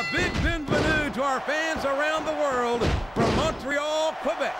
A big bienvenue to our fans around the world from Montreal, Quebec.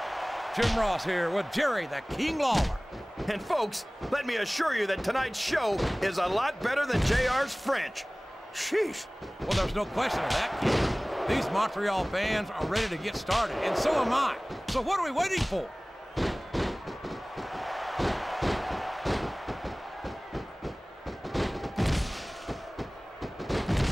Jim Ross here with Jerry the King Lawler. And folks, let me assure you that tonight's show is a lot better than JR's French. Sheesh. Well, there's no question of that, King. These Montreal fans are ready to get started, and so am I. So what are we waiting for?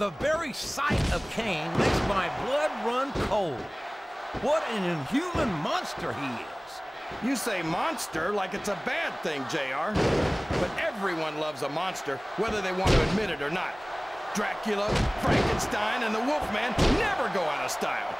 The very sight of Kane makes my blood run cold. What an inhuman monster he is. You say monster like it's a bad thing, JR. But everyone loves a monster, whether they want to admit it or not. Dracula, Frankenstein, and the Wolfman never go out of style.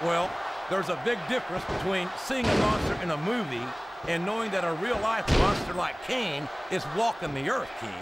Well, there's a big difference between seeing a monster in a movie and knowing that a real-life monster like Kane is walking the earth, King.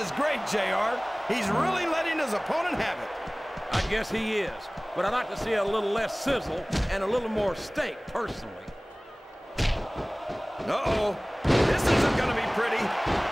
Is great, JR. He's really letting his opponent have it. I guess he is, but I'd like to see a little less sizzle and a little more steak, personally. Uh-oh. This isn't going to be pretty.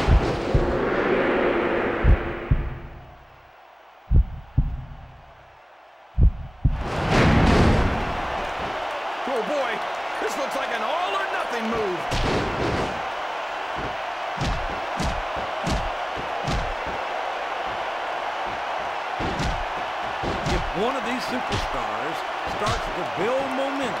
One of these superstars starts to build momentum,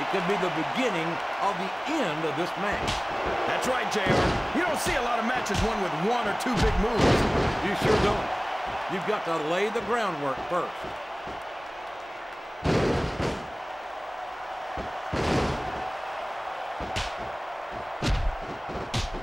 it could be the beginning of the end of this match. That's right, JR. You don't see a lot of matches won with one or two big moves. You sure don't. You've got to lay the groundwork first.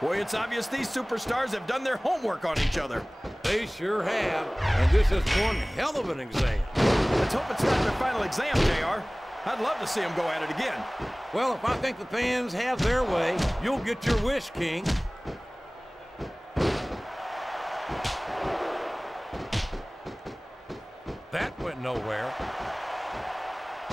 Boy, it's obvious these superstars have done their homework on each other. They sure have, and this is one hell of an exam. Let's hope it's not their final exam, JR. I'd love to see them go at it again. Well, if I think the fans have their way, you'll get your wish, King. That went nowhere.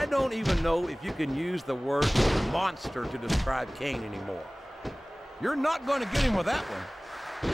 I don't even know if you can use the word monster to describe Kane anymore. You're not going to get him with that one.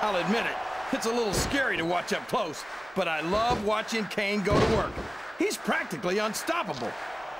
I'll admit it, it's a little scary to watch up close, but I love watching Kane go to work. He's practically unstoppable.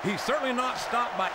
He's certainly not stopped by...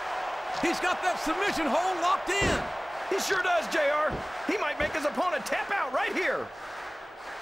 He's got that submission hold locked in. He sure does, JR. He might make his opponent tap out right here.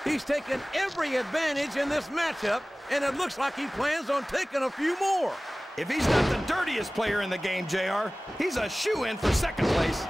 He's taken every advantage in this matchup, and it looks like he plans on taking a few more. If he's not the dirtiest player in the game, JR, he's a shoe-in for second place.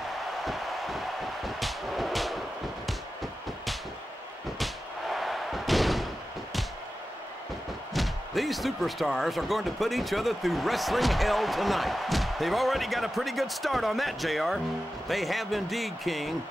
These superstars are going to put each other through wrestling hell tonight. They've already got a pretty good start on that, JR. They have indeed, King.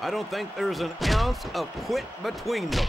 I don't think there's an ounce of quit between them.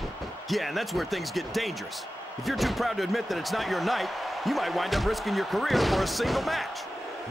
Yeah, and that's where things get dangerous. If you're too proud to admit that it's not your night, you might wind up risking your career for a single match.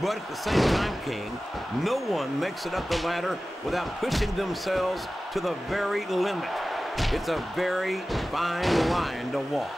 But at the same time, King, no one makes it up the ladder without pushing themselves to the very limit. It's a very fine line to walk.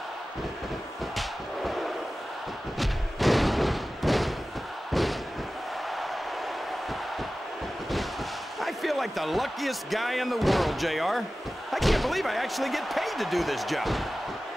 Like the luckiest guy in the world, JR. I can't believe I actually get paid to do this job.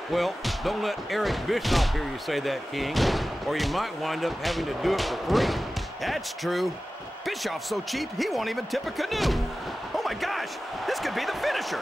Well, don't let Eric Bischoff hear you say that, King, or you might wind up having to do it for free. That's true. Bischoff's so cheap, he won't even tip a canoe. Oh my gosh, this could be the finisher.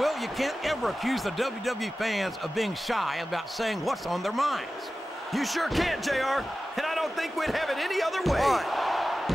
Well, you can't ever accuse the WWE fans of being shy about saying what's on their minds. You sure can't, JR, and I don't think we'd have it any other way. One,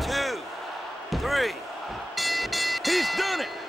two, three. He's done it!